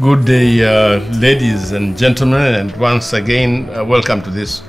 Good day, uh, ladies and gentlemen, and once again, uh, welcome to this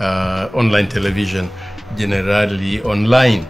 uh, online television, Jenerali Online,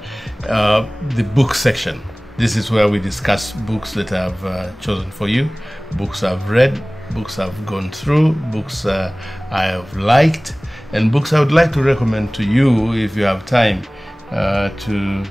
uh, the book section. This is where we discuss books that I've uh, chosen for you, books I've read, books I've gone through, books uh, I have liked, and books I would like to recommend to you if you have time to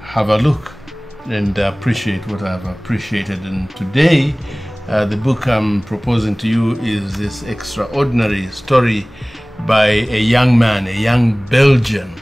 have a look and appreciate what I've appreciated. And today, uh, the book I'm proposing to you is this extraordinary story by a young man, a young Belgian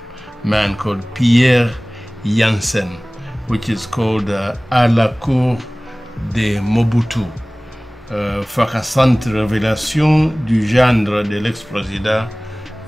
man called Pierre Janssen, which is called uh, À la cour de Mobutu, uh, fracassante révélation du gendre de l'ex-président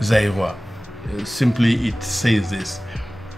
zaïrois. Uh, simply, it says this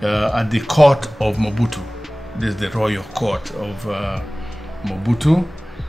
uh, at the court of Mobutu. This is the royal court of uh, Mobutu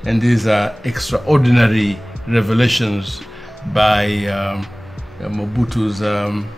and these are extraordinary revelations by um, Mobutu's um,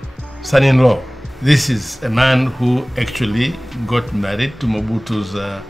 son-in-law. This is a man who actually got married to Mobutu's uh,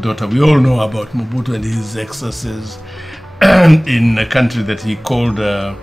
daughter. We all know about Mobutu and his excesses in a country that he called uh,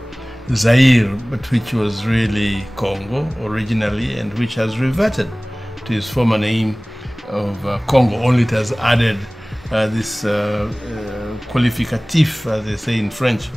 Zaire, but which was really Congo originally and which has reverted to its former name of uh, Congo, only it has added uh, this uh, uh, qualificatif, as they say in French,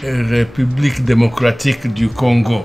République démocratique du Congo.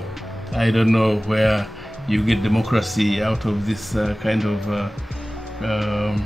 I don't know where you get democracy out of this uh, kind of uh, um,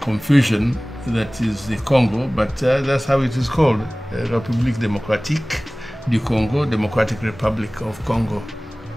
confusion that is the Congo, but uh, that's how it is called République démocratique du Congo, Democratic Republic of Congo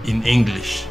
in English.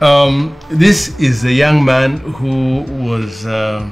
Um, this is a young man who was uh,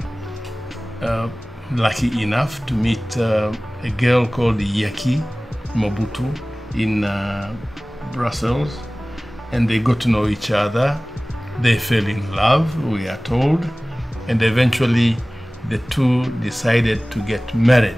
lucky enough to meet uh, a girl called Yaki Mobutu in uh, Brussels, and they got to know each other. They fell in love, we are told, and eventually the two decided to get married.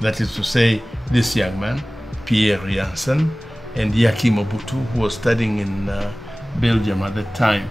That is to say, this young man, Pierre Janssen, and Yaki Mobutu, who was studying in uh, Belgium at the time.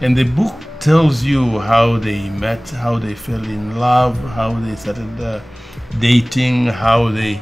And the book tells you how they met, how they fell in love, how they started uh, dating, how they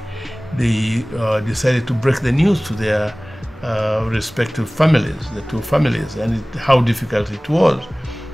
they uh, decided to break the news to their uh, respective families, the two families, and it, how difficult it was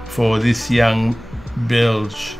for this young Belge,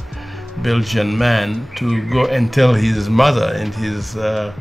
Belgian man to go and tell his mother and his uh,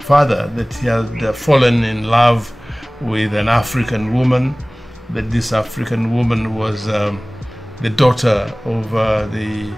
father that he had uh, fallen in love with an African woman, that this African woman was. Um, the daughter of uh, the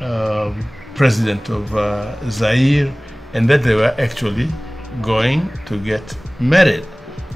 uh, president of uh, Zaire, and that they were actually going to get married,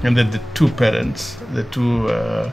and that the two parents, the two uh,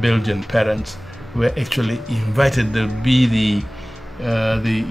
Belgian parents, were actually invited. To be the uh, the,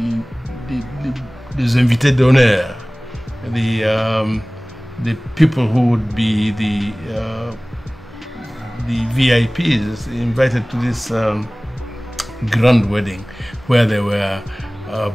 the, the, les invités d'honneur, the um, the people who would be the uh, the VIPs invited to this um, grand wedding where there were uh,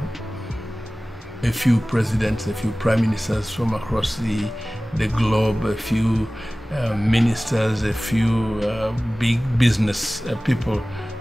a few presidents, a few prime ministers from across the, the globe, a few uh, ministers, a few uh, big business uh, people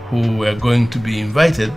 who were going to be invited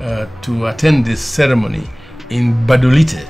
uh, to attend this ceremony in Gbadolite.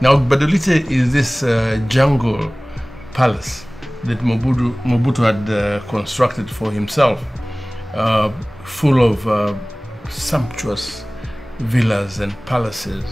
Now, Gbadolite is this uh, jungle palace that Mobutu, Mobutu had constructed for himself, full of sumptuous villas and palaces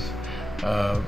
uh,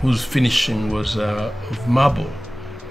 whose finishing was uh, of marble.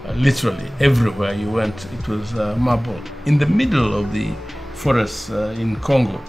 Uh, literally, everywhere you went, it was uh, marble. In the middle of the forest uh, in Congo,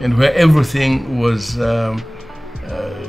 and where everything was um, uh,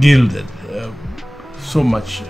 gilded, so much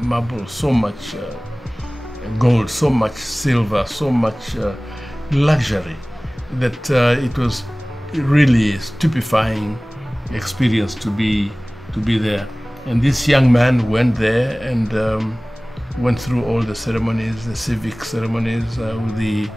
marble, so much gold, so much silver, so much luxury that it was really stupefying experience to be to be there. And this young man went there and um, went through all the ceremonies, the civic ceremonies uh, with the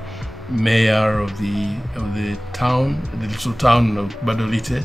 mayor of the of the town, the little town of Gbadolite,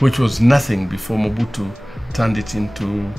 which was nothing before Mobutu turned it into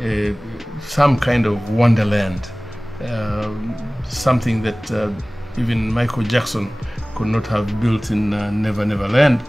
a, some kind of wonderland, uh, something that uh, even Michael Jackson could not have built in uh, Never Never Land.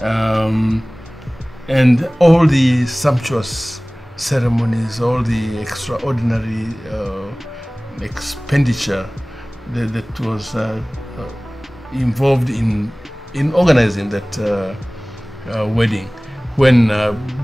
Um, and all the sumptuous ceremonies, all the extraordinary uh, expenditure that, that was uh, uh, involved in in organizing that uh, uh, wedding. When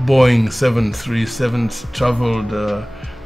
Boeing 737s traveled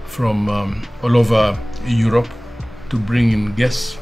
from um, all over Europe to bring in guests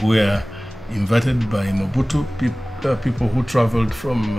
who were invited by Mobutu, pe- people who traveled from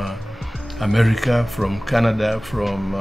America, from Canada, from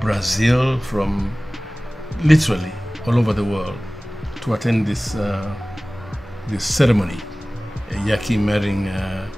Brazil, from literally all over the world to attend this uh, this ceremony. Yaki marrying uh,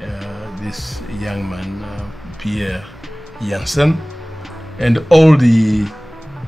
uh, this young man, uh, Pierre Janssen, and all the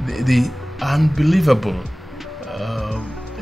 the, the unbelievable uh,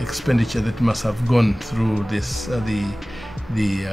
expenditure that must have gone through this uh, the the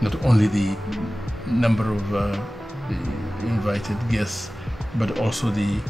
not only the number of invited guests but also the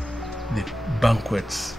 the banquets,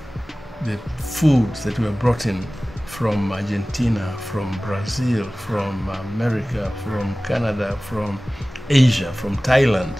the foods that were brought in from Argentina, from Brazil, from America, from Canada, from Asia, from Thailand,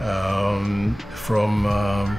um, from um,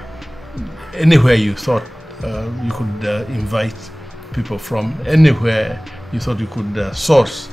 anywhere you thought uh, you could uh, invite people from, anywhere. You thought you could uh, source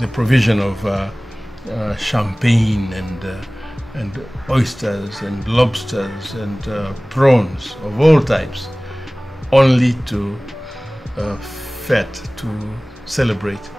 the provision of uh, uh, champagne and uh, and oysters and lobsters and uh, prawns of all types, only to uh, fete to celebrate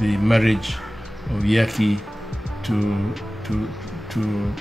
the marriage of Yaki to to to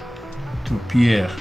to Pierre,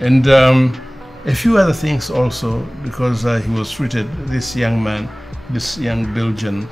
and um, a few other things also because uh, he was treated. This young man, this young Belgian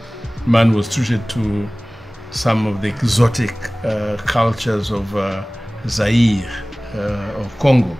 man, was treated to some of the exotic uh, cultures of uh, Zaire uh, or Congo,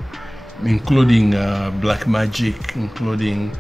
including uh, black magic, including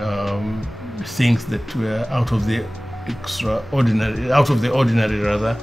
um, things that were out of the extraordinary, out of the ordinary rather,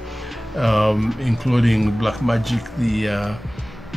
um, including black magic, the uh,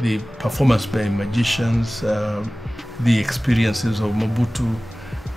the performance by magicians, uh, the experiences of Mobutu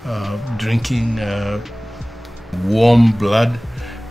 uh, drinking uh, warm blood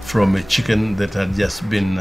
from a chicken that had just been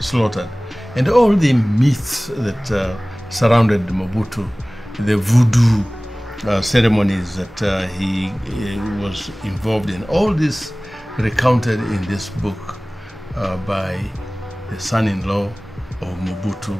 slaughtered. And all the myths that uh, surrounded Mobutu, the voodoo uh, ceremonies that uh, he, he, was involved in, all this recounted in this book uh, by the son-in-law of Mobutu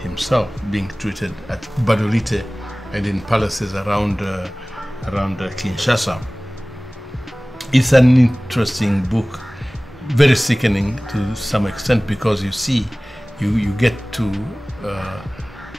himself, being treated at Gbadolite and in palaces around uh, around uh, Kinshasa. It's an interesting book, very sickening to some extent because you see you you get to uh,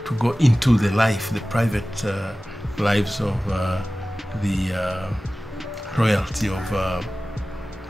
to go into the life, the private uh, lives of uh, the uh, royalty of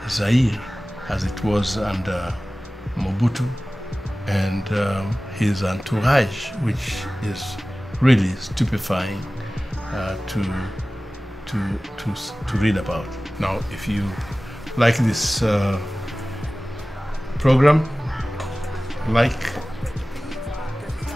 Zaire, as it was under Mobutu, and um, his entourage, which is really stupefying uh, to to to to read about. Now, if you like this uh, program, like,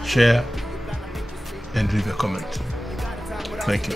share, and leave a comment. Thank you.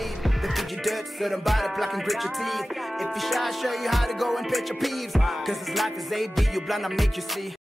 Grit your teeth. If you shy, show you how to go and pitch your peeves. Cause this life is AB, you blind, I make you see.